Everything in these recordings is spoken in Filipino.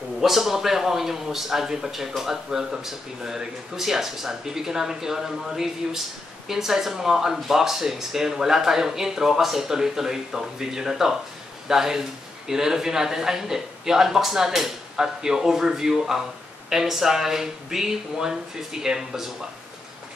What's up mga pre? Ako ang inyong host, Adrian Pacheco at welcome sa Pinoy Reg Enthusiast kung saan bibigyan namin kayo ng mga reviews, insights sa mga unboxings. Ngayon wala tayong intro kasi tuloy-tuloy itong video na to. Dahil i-review natin, ay hindi, i-unbox natin at i-overview ang MSI B150M Bazooka.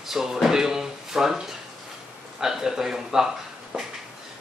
So ito yung front at ito yung back.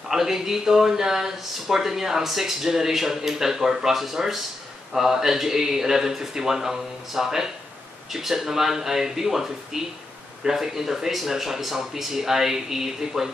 Nakalagay dito na supported niya ang 6th generation Intel Core processors. Uh, LGA 1151 ang socket. Chipset naman ay B150. Graphic interface, meron siyang isang PCIe 3.0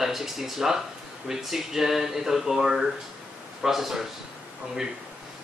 times 16 slot with 6th gen Intel Core processors ang rear.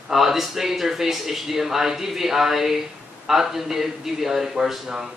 Uh, display interface, HDMI, DVI, at yung DVI requires ng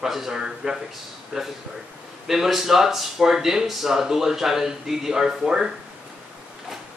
processor graphics, graphics card. Memory slots, 4 DIMMs, uh, dual channel DDR4.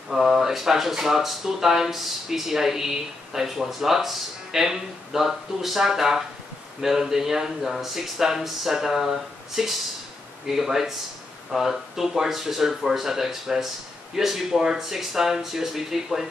Uh, expansion slots, 2 times PCIe times 1 slots. M.2 SATA, meron din yan, uh, 6 times SATA, 6 gigabytes. Uh, 2 ports reserved for SATA Express. USB port, 6 times USB 3.1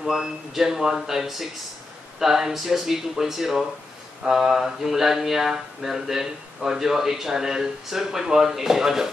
Gen 1 times 6 times USB 2.0. Uh, yung LAN niya, meron din. Audio, 8 channel, 7.1 HD audio.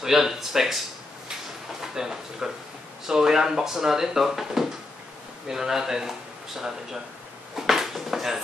So yun, specs. Ito yun. So, i-unbox na natin to. Tingnan natin. Buksan natin siya. Ayan.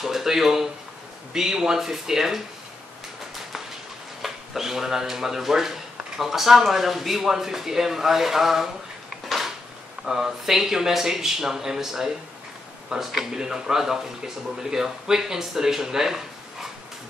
So, ito yung B150M. Tabi muna natin yung motherboard. Ang kasama ng B150M ay ang uh, thank you message ng MSI para sa pagbili ng product in case na bumili kayo. Quick installation guide.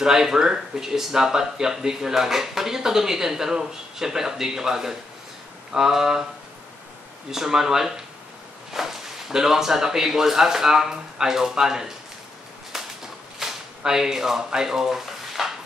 Driver, which is dapat i-update nyo lagi. Pwede nyo ito gamitin, pero syempre update nyo kagad. Uh, user manual, dalawang SATA cable at ang I.O. panel. I, oh, I.O.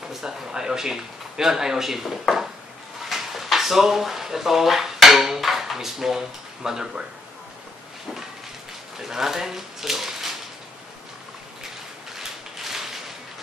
Basta, I.O. shield. Yun, I.O. shield. So, ito yung mismong motherboard. Tignan natin sa loob.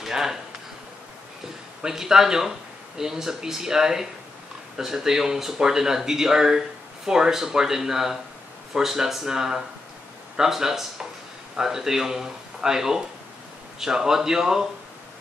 Yan. Makikita nyo, ayan yung sa PCI. Tapos ito yung supported na DDR4, supported na 4 slots na RAM slots. At ito yung I.O. Siya audio,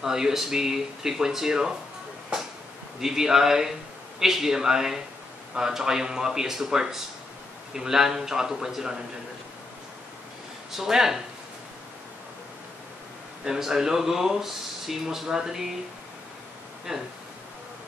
uh, USB 3.0, DVI, HDMI, uh, tsaka yung mga PS2 ports. Yung LAN, tsaka 2.0 nandiyan na. So, ayan. MSI logo, CMOS battery. Ayan.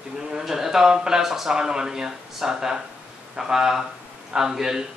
Tingnan nyo dyan. Ito pala saksakan ng ano niya, SATA. Naka-angle.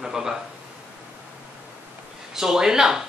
Ano pa ba? So, ayun lang.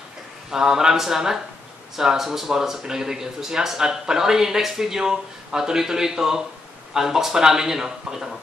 Uh, maraming salamat sa sumusuporta sa Pinoy Rig Enthusiast. At panoorin nyo yung next video. Uh, tuloy-tuloy ito. Unbox pa namin yun, no? Pakita mo.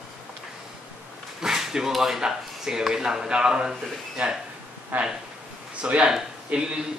Hindi mo makita. Sige, wait lang. Nagkakaroon ng tuloy. Yan. Yan. So, yan.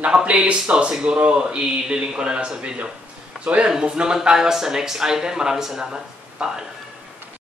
Naka-playlist to. Siguro, ililink ko na lang sa video. So, ayan. Move naman tayo sa next item. Maraming salamat. Paalam.